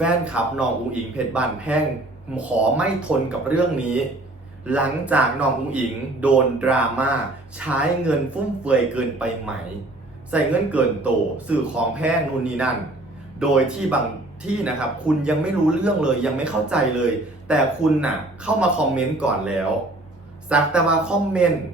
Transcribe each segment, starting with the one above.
ฟนคลับน้องอุ๋งอิงเพชรบ้านแพ่งขอไม่ทนกับเรื่องนี้ หลังจากน้องอุ๋งอิงโดนดราม่าใช้เงินฟุ่มเฟือยเกินไปไหม ใส่เงินเกินโตสื่อของแพงนู่นนี่นั่น โดยที่บางที่นะครับคุณยังไม่รู้เรื่องเลยยังไม่เข้าใจเลย แต่คุณน่ะเข้ามาคอมเมนต์ก่อนแล้วสักแต่ว่าคอมเมนต์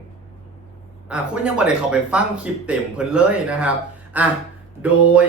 อะคุณยังบ่ได้เข้าไปฟังคลิปเต็มเพิ่นเลยนะครับอะโดย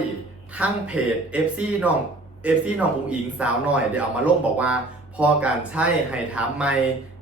ทั้งเพจ FC น้อง FC น้องอุ๋งอิงสาวหน่อยเดี๋ยวเอามาลงบอกว่า พอการใช่ให้ถามไม่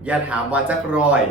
อย่าถามว่าจักรอย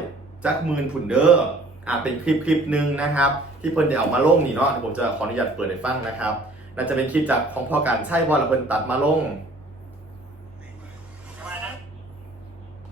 จักหมื่นผุนเดอร์อะเป็นคลิปคลิปหนึ่งนะครับ ที่เพิ่นเดี๋ยวเอามาลงนี่เนาะเดี๋ยวผมจะขออนุญาตเปิดให้ฟังนะครับน่าจะเป็นคลิปจากของพ่อการใช่บอลแล้วเพิ่นตัดมาลง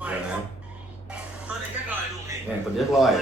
เดี๋ยวนะตัวนี้ก็ลอยลูกเองเนี่ยเพิ่นเรียกร้อย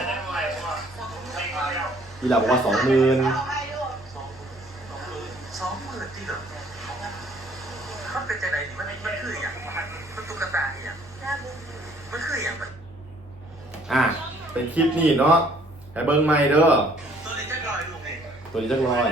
ทีหลังบอกว่าสองหมื่น สองหมื่นที่เหรอ มันเป็นใจไหนนี่มันมันคืออย่างมันตุ๊กตาอย่างมันคืออย่างมันอะเป็นคลิปนี่เนาะให้เบิ่งใหม่เด้อตัวนี้ก็ลอยลูกเองตัวนี้จักร้อย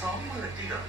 สองหมื่นที่เหรอ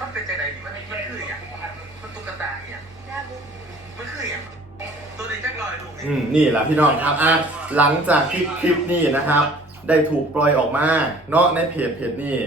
มันเป็นใจไหนนี่มันมันคืออย่างมันตุ๊กตาอย่างมันคืออย่างตัวนี้ก็ลอยลูกเองอืมนี่แหละพี่น้องครับอะหลังจากคลิปคลิปนี้นะครับ ได้ถูกปล่อยออกมาเนาะในเพจเพจนี้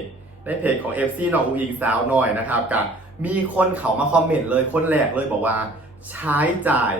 ในเพจของ FC น้องอุงอิงสาวหน่อยนะครับกับมีคนเขามาคอมเมนต์เลยคนแรกเลยบอกว่า ใช้จ่าย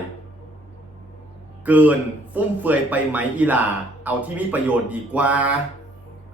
เกินฟุ่มเฟือยไปไหมอีหลา เอาที่มีประโยชน์ดีกว่า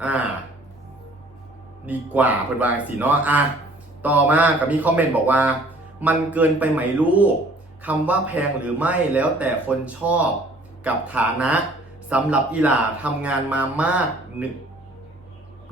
อ่า ดีกว่าเพิ่นว่าสิเนาะอะต่อมากับมีคอมเมนต์บอกว่า มันเกินไปไหมลูกคำว่าแพงหรือไม่แล้วแต่คนชอบกับฐานะ สำหรับอีหลาทำงานมามาก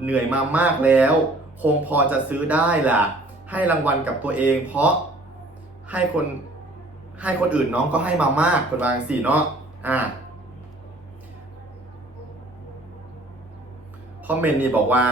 เหนื่อยมามากแล้ว คงพอจะซื้อได้ล่ะ ให้รางวัลกับตัวเอง เพราะให้คนให้คนอื่นน้องก็ให้มามากคนวางสี่เนาะอะคอมเมนต์นี้บอกว่า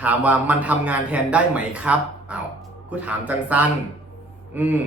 ถามว่ามันทำงานแทนได้ไหมครับอ้าวกูถามจังสั้นอืม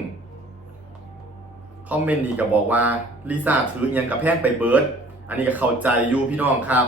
คอมเมนต์นี้ก็บอกว่าลิซ่าถืออยังกับแพงไปเบิร์ด อันนี้ก็เข้าใจอยู่พี่น้องครับ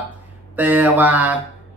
แต่ว่า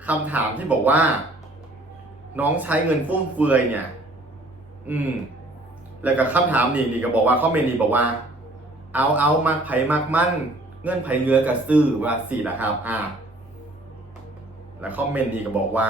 คำถามที่บอกว่า น้องใช้เงินฟุ่มเฟือยเนี่ย อืม แล้วก็คำถามนี่นี่ก็บอกว่าคอมเมนต์นี้บอกว่า เอาเอามากไผมากมั่น เงื่อนไผเรือกับซื้อว่าสี่ละครับ อ่า แล้วคอมเมนต์นี้ก็บอกว่า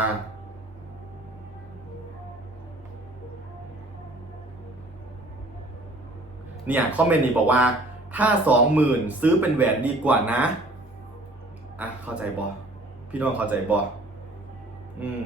เนี่ยคอมเมนต์นี้บอกว่า ถ้าสองหมื่นซื้อเป็นแหวนดีกว่านะ เข้าใจบอพี่น้องเข้าใจบออืม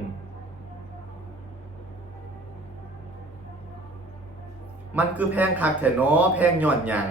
มันคือแพงคักแถเนาะแพงหย่อนหยัง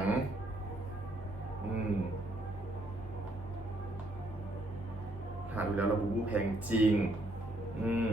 อืมถ้าดูแล้วเราบูแพงจริง อืม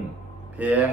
แพง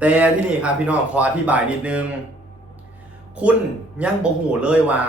แต่ที่นี่ครับพี่น้องขออธิบายนิดนึง คุณยังบ่หูเลยว่า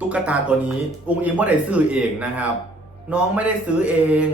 ตุ๊กตาตัวนี้ อุ้งอิงไม่ได้ซื้อเองนะครับ น้องไม่ได้ซื้อเอง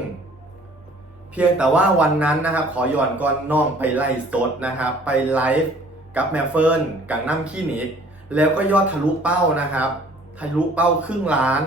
เพียงแต่ว่าวันนั้นนะครับขอย้อนก่อนน้องไปไล่สดนะครับ ไปไลฟ์กับแมเฟิร์นกังน้ำขี้นิกแล้วก็ยอดทะลุเป้านะครับ ทะลุเป้าครึ่งล้าน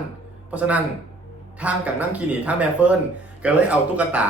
เพราะฉะนั้นทางกังน้ำขี้นิกทางแมเฟิร์นก็เลยเอาตุ๊กตา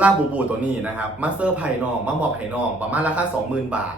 ล่าบูบูตัวนี้นะครับมาเซอร์ไผ่น้องมาหมอบให้น้องประมาณราคา20,000 บาท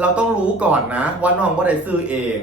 เราต้องรู้ก่อนนะว่าน้องว่าได้ซื้อเอง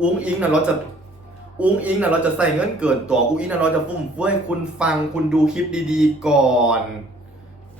อุ้งอิงนะเราจะ อุ้งอิงนะเราจะใส่เงินเกินตัวอุ้งอิงนะเราจะฟุ่มเฟือยคุณฟังคุณดูคลิปดีๆก่อน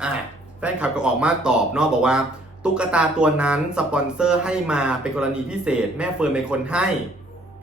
อะแฟนคลับก็ออกมาตอบเนาะบอกว่า ตุ๊กตาตัวนั้นสปอนเซอร์ให้มาเป็นกรณีพิเศษ แม่เฟิร์นเป็นคนให้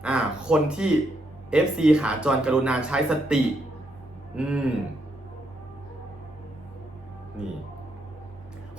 อ่าคนที่ FC ขาจรกรุณาใช้สติ อืมนี่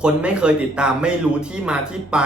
คนไม่เคยติดตามไม่รู้ที่มาที่ไป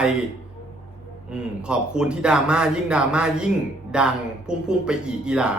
อมขอบคุณที่ดราม่ายิ่งดราม่ายิ่งดังพุ่งๆไปอีกอีหลา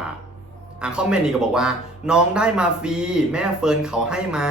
อะคอมเมนต์นี้ก็บอกว่า น้องได้มาฟรีแม่เฟิร์นเขาให้มา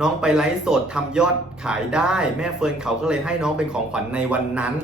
น้องไปไลฟ์สดทำยอดขายได้ แม่เฟิร์นเขาก็เลยให้น้องเป็นของขวัญในวันนั้น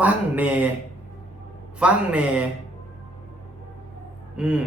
ฟังเน ฟังเน อืม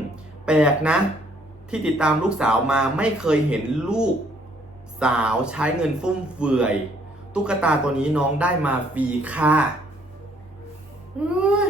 แปลกนะ ที่ติดตามลูกสาวมาไม่เคยเห็นลูกสาวใช้เงินฟุ่มเฟือย ตุ๊กตาตัวนี้น้องได้มาฟรีค่ะ อุ๊ย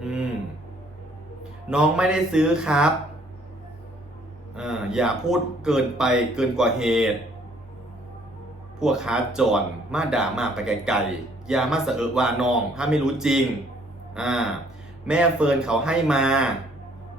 อืม น้องไม่ได้ซื้อครับอ่าอย่าพูดเกินไปเกินกว่าเหตุ พวกค้าจรมาด่ามาไปไกลๆอย่ามาเสอะว่าน้องถ้าไม่รู้จริง อ่า แม่เฟิร์นเขาให้มา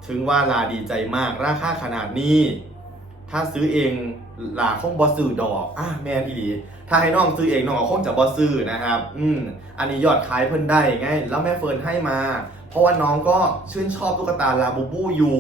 ถึงว่าลาดีใจมาก ราคาขนาดนี้ ถ้าซื้อเองลาคงบอซื้อดอกอะแม่พี่ดีถ้าให้น้องซื้อเองน้องก็คงจะบอซื้อนะครับ อืมอันนี้ยอดขายเพิ่นได้ไงแล้วแม่เฟิร์นให้มา เพราะว่าน้องก็ชื่นชอบตุ๊กตาลาบูบูอยู่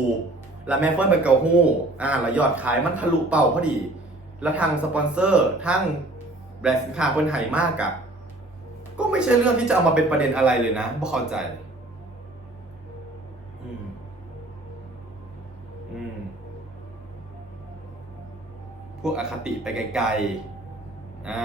แล้วแม่เฟิร์นเป็นเกาหู้อ่าแล้วยอดขายมันทะลุเป้าพอดี แล้วทางสปอนเซอร์ทั้งแบรนด์สินค้าคนไทยมากอะก็ไม่ใช่เรื่องที่จะเอามาเป็นประเด็นอะไรเลยนะบ่เข้าใจ วกอคติไปไกลๆอ่า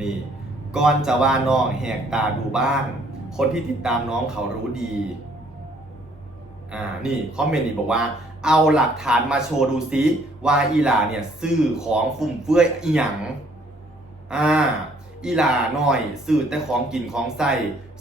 นี่ก่อนจะว่าน้องแหกตาดูบ้าง คนที่ติดตามน้องเขารู้ดี อ่า นี่คอมเมนต์นี่บอกว่า เอาหลักฐานมาโชว์ดูซิว่าอีหลาเนี่ยซื้อของฟุ่มเฟือยอีหยังอ่า อีหลาหน่อยซื้อแต่ของกินของใส่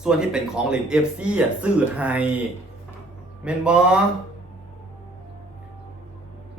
ส่วนที่เป็นของเล่นเอฟซีอะซื้อให้เมนบอ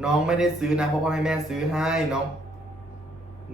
น้องไม่ได้ซื้อนะ เพราะว่าให้แม่ซื้อให้น้อง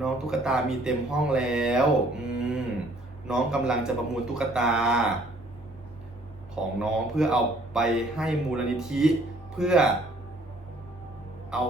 น้องตุ๊กตามีเต็มห้องแล้ว อืมน้องกำลังจะประมูลตุ๊กตา ของน้องเพื่อเอาไปให้มูลนิธิเพื่อเอา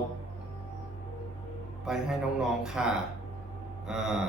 ไปให้น้องๆค่ะอ่า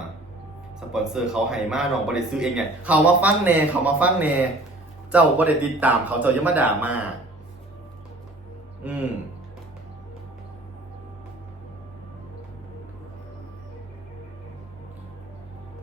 สปอนเซอร์เขาให้มาน้องบริซื้อเองไงเขามาฟังแน่เขามาฟังแน่เจ้าบริติดตามเขาเจ้ายังมาด่ามา อืม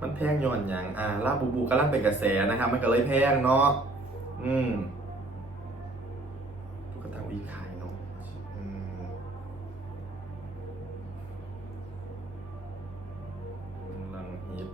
มันแพงย้อนอย่างอ่าลาบูบูกำลังเป็นกระแสนะครับมันก็เลยแพงเนาะอืมตุ๊กตาวีขายเนาะอืมกำลังฮิต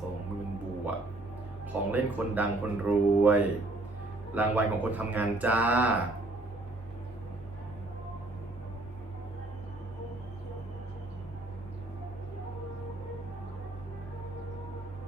สองหมื่นบวกของเล่นคนดังคนรวย รางวัลของคนทำงานจ้า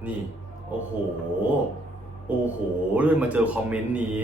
นี่ โอ้โห โอ้โหเลยมาเจอคอมเมนต์นี้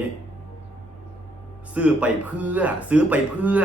ซื้อไปเพื่อ ซื้อไปเพื่อ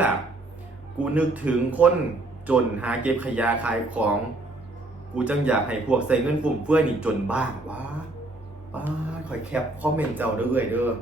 กูนึกถึงคนจนหาเก็บขยะขายของ กูจังอยากให้พวกใส่เงินฟุ่มเฟือยนี่จนบ้างวะบ้าคอยแคปคอมเมนต์เจ้าเด้อเอ้ยเด้อ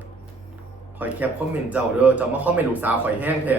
คอยแคปคอมเมนต์เจ้าเด้อเจ้ามาคอมเมนต์ลูกสาวคอยแห้งแท้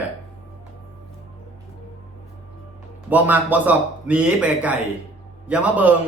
บอมักบอสอบหนีไปไก่อย่ามาเบิง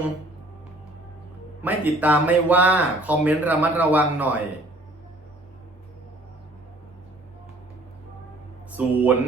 ไม่ติดตามไม่ว่าคอมเมนต์ระมัดระวังหน่อยศูนย์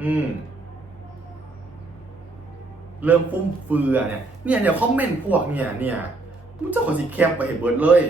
อืม เริ่มฟุ่มเฟือเนี่ย เนี่ยเดี๋ยวคอมเมนต์พวกเนี่ยเนี่ยมึงเจะขอสิแคปไปเห็นเบิร์ดเลย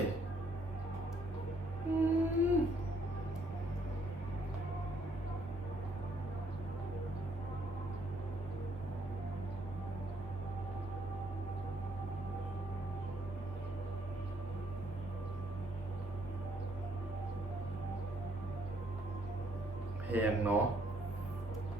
งเนาะ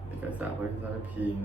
เอกสารบริษัทพิง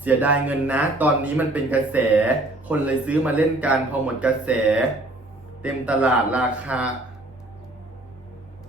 เสียดายเงินนะ ตอนนี้มันเป็นกระแส คนเลยซื้อมาเล่นกันพอหมดกระแส เต็มตลาดราคา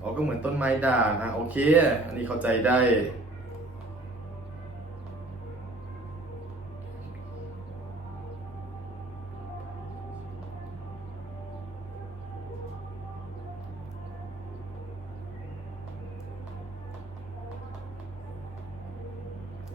อ๋อ ก็เหมือนต้นไม้ด่างอะโอเค อันนี้เข้าใจได้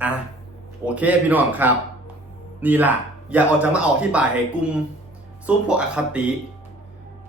อะโอเคพี่น้องครับ นี่ล่ะ อย่าออกจากมาออกที่บ่ายให้กลุ่มซุ้มพวกอคติ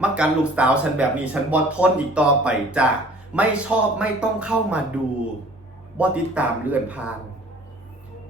มักกันลูกสาวฉันแบบนี้ฉันบอทนอีกต่อไปจ้ะไม่ชอบไม่ต้องเข้ามาดูบอติดตามเลื่อนผ่าน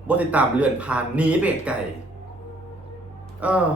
บอติดตามเลื่อนผ่านหนีไปไก่เออ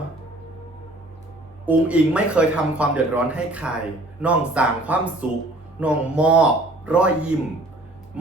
อุงอิงไม่เคยทำความเดือดร้อนให้ใครน้องสั่งความสุขน้องมอบรอยยิ้ม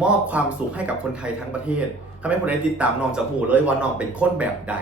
มอบความสุขให้กับคนไทยทั้งประเทศ ทำให้คนได้ติดตามน้องจะหูเลยว่าน้องเป็นคนแบบใด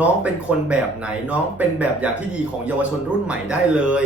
น้องเป็นคนแบบไหน น้องเป็นแบบอย่างที่ดีของเยาวชนรุ่นใหม่ได้เลย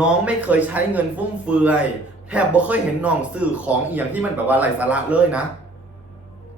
น้องไม่เคยใช้เงินฟุ่มเฟือยแทบบ่เคยเห็นน้องซื้อของเอียงที่มันแบบว่าไร้สาระเลยนะ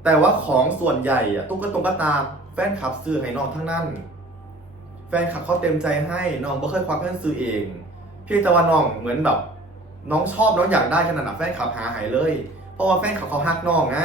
แต่ว่าของส่วนใหญ่อะตุ๊กตาตุ๊กตาแฟนคลับซื้อให้น้องทั้งนั้น แฟนคลับเขาเต็มใจให้น้องบ่เคยควักเงินซื้อเองเพียงแต่ว่าน้องเหมือนแบบ น้องชอบน้องอยากได้ขนาดนั้นแฟนคลับหาหายเลย เพราะว่าแฟนคลับเขาฮักน้องไง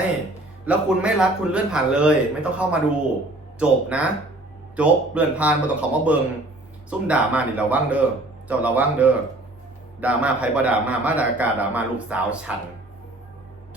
แล้วคุณไม่รักคุณเลื่อนผ่านเลย ไม่ต้องเข้ามาดู จบนะ จบเลื่อนผ่านมาต้องเขามาเบิงซุ่มด่ามาดิเระวังเด้อเจ้าเระวังเด้อด่ามาไพ่บ่ด่ามามาด่าอากาศด่ามาลูกสาวฉัน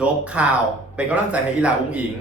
จบข่าวเป็นกำลังใจให้อีหลาอุ้งอิง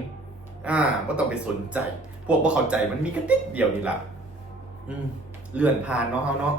อ่าก็ต้องไปสนใจ พวกบ่เข้าใจมันมีกันติดเดียวนี่ล่ะอืมเลื่อนผ่านเนาะเฮาเนาะ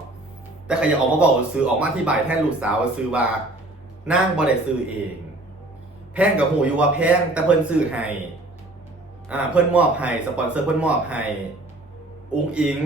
แต่ใครอยากออกมาบอกซื้อออกมาที่บ่ายแทนลูกสาวซื้อว่านั่งบ่ได้ซื้อเอง แพงกับหูอยู่ว่าแพงแต่เพิ่นซื้อให้อ่าเพิ่นมอบให้สปอนเซอร์เพิ่นมอบให้อุ้งอิง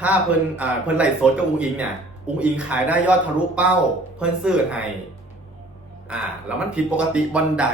ถ้าเพิ่นอ่าเพิ่นไล่สดกับอุ้งอิงเนี่ยอุ้งอิงขายได้ยอดทะลุเป้า เพิ่นซื้อให้อ่าแล้วมันผิดปกติวันใด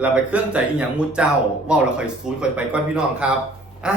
เราไปเครื่องใจอีหยังมูเจ้าว้าเราคอยซูนคอยไปก่อนพี่น้องครับอะ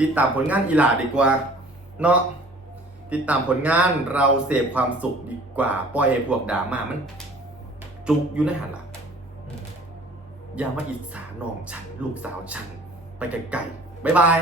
ติดตามผลงานอีหลาดีกว่าเนาะติดตามผลงานเราเสพความสุขดีกว่า ปล่อยให้พวกดราม่ามัน จุกอยู่ในหันหลัง อย่ามาอิจฉาน้องฉัน ลูกสาวฉัน ไปไกลๆบ๊ายบาย